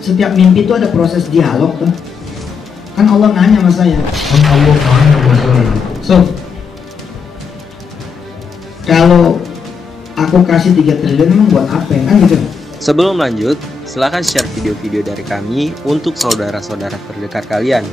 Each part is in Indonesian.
setiap mimpi itu ada proses dialog tuh. Kan Allah nanya sama saya. Kan Allah nanya sama saya. So, kalau aku kasih 3 triliun emang buat apa ya? Kan gitu. Sebelum lanjut, silahkan share video-video dari kami untuk saudara-saudara terdekat kalian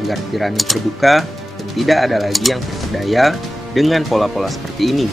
agar tirani terbuka dan tidak ada lagi yang terpedaya dengan pola-pola seperti ini.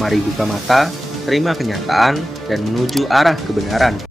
Mari buka mata, terima kenyataan, dan menuju arah kebenaran.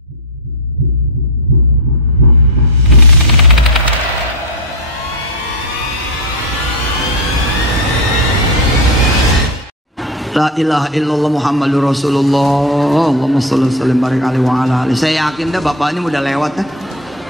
La ilaha illallah Muhammadur Rasulullah Allahumma salli wa sallim barik alaihi wa ala alihi. Saya yakin dah Bapak ini udah lewat dah.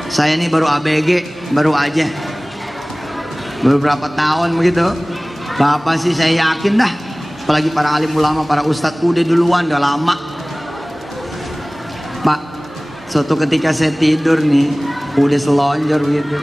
Saya ini baru ABG, baru aja. Baru berapa tahun begitu. Bapak sih saya yakin dah. Apalagi para alim ulama, para ustadz udah duluan, udah lama. Pak, suatu ketika saya tidur nih, udah selonjor begitu.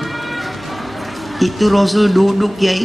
Itu Rasul duduk ya,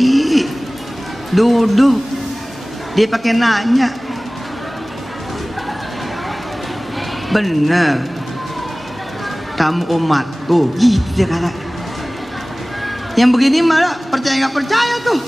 duduk dia pakai nanya. Bener. Kamu umatku. Gitu dia kata. Yang begini malah percaya nggak percaya tuh.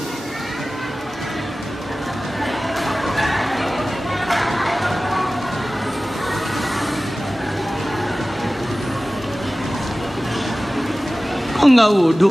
Kok nggak wudhu?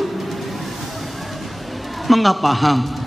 Nggak paham?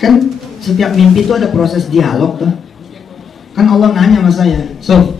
Kan setiap mimpi itu ada proses dialog tuh. Kan Allah nanya sama saya so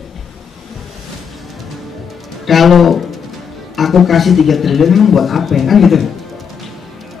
kalau aku kasih 3 triliun emang buat apa ya? Kan gitu.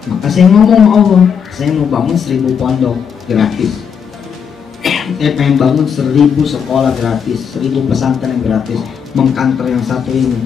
Maka saya ngomong sama Allah saya mau bangun seribu pondok gratis. Saya pengen bangun seribu sekolah gratis seribu pesantren gratis mengkantor yang satu ini.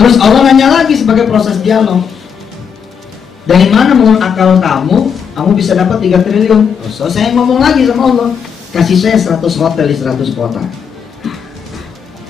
Terus Allah nanya lagi sebagai proses dialog dari mana menurut akal kamu kamu bisa dapat 3 triliun. So saya ngomong lagi sama Allah, kasih saya 100 hotel di 100 kota.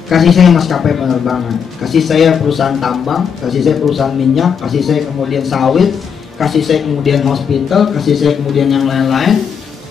Kasih saya maskapai penerbangan, kasih saya perusahaan tambang, kasih saya perusahaan minyak, kasih saya kemudian sawit, kasih saya kemudian hospital, kasih saya kemudian yang lain-lain,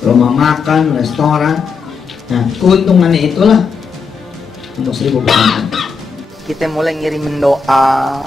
rumah makan, restoran. Nah, keuntungannya itulah untuk seribu pesantren. Kita mulai ngirimin doa,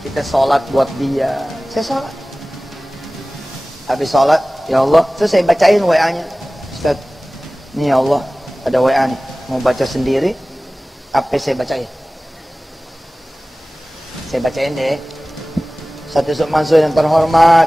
kita sholat buat dia. Saya sholat habis sholat ya Allah. Terus saya bacain WA nya. Ustaz ini ya Allah ada WA nih. Mau baca sendiri apa saya bacain? Saya bacain deh. Satu Yusuf Mansur yang terhormat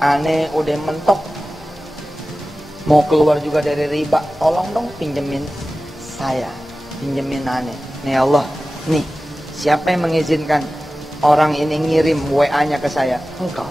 aneh udah mentok. Mau keluar juga dari riba tolong dong pinjemin saya pinjemin aneh. Nih ya Allah nih siapa yang mengizinkan orang ini ngirim WA nya ke saya? Engkau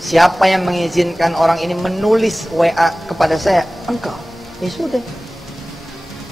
Siapa yang mengizinkan orang ini menulis WA kepada saya? Engkau. Ya sudah.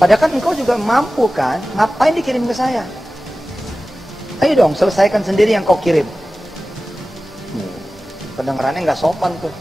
Padahal kan engkau juga mampu kan? Ngapain dikirim ke saya? Ayo dong, selesaikan sendiri yang kau kirim. Hmm. Kedengarannya nggak sopan tuh.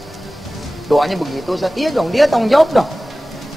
Doanya begitu, Ustaz. Iya dong, dia tanggung jawab dong.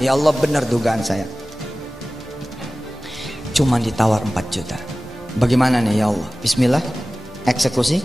Ya Allah benar dugaan saya. Cuman ditawar 4 juta. Bagaimana nih ya Allah? Bismillah. Eksekusi.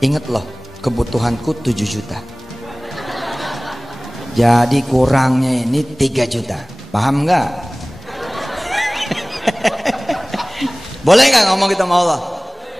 Ingat loh, kebutuhanku 7 juta. Jadi kurangnya ini 3 juta. Paham nggak? Boleh nggak ngomong kita sama Allah?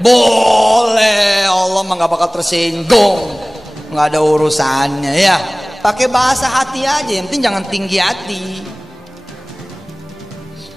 Boleh. Allah mah nggak bakal tersinggung. Nggak ada urusannya ya. Pakai bahasa hati aja. Yang penting jangan tinggi hati.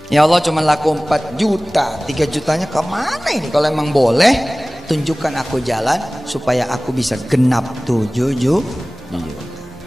Ya Allah cuma laku 4 juta. 3 jutanya ke mana ini? Kalau emang boleh tunjukkan aku jalan supaya aku bisa genap tujuh juta.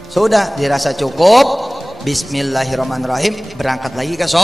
Sudah dirasa cukup. Bismillahirrahmanirrahim. Berangkat lagi ke so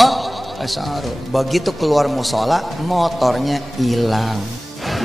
Asarul. Begitu keluar musola, motornya hilang.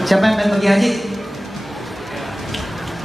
Siapa yang pengen pergi haji?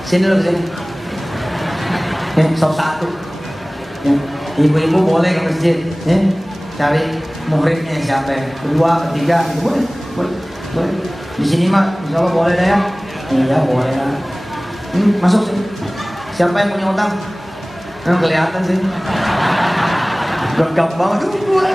Sini dulu sini. Ya, sok satu. Ya, ibu-ibu boleh ke masjid. Ya, cari muhrimnya siapa yang kedua, ketiga, boleh, boleh, boleh. Di sini mah, insya Allah boleh dah ya. Iya boleh lah. Hmm, masuk sih. Siapa yang punya utang? Nah, kelihatan sih. Gagap banget tuh gue.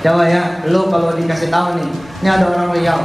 Coba ya, lu kalau dikasih tahu nih, ini ada orang Riau,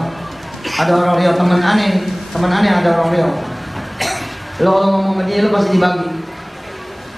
ada orang Riau teman aneh, teman aneh ada orang Riau. Lo kalau ngomong sama dia, lo pasti dibagi.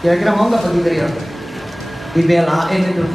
Kira-kira mau nggak pergi ke Riau? Dibelain itu.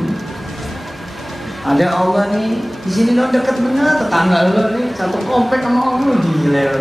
Ada Allah nih di sini dong deket bener tetangga lo nih satu komplek sama lu gila ya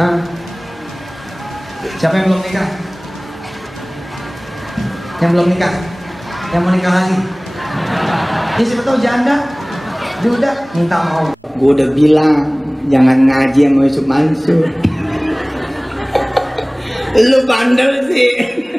Hah? siapa yang belum nikah? Yang belum nikah? Yang mau nikah lagi? Ya siapa tahu janda? Dia udah minta mau gue udah bilang jangan ngaji sama Yusuf Mansur. Lu bandel sih